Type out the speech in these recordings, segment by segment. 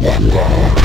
One love.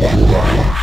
Wow.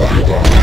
Guarda.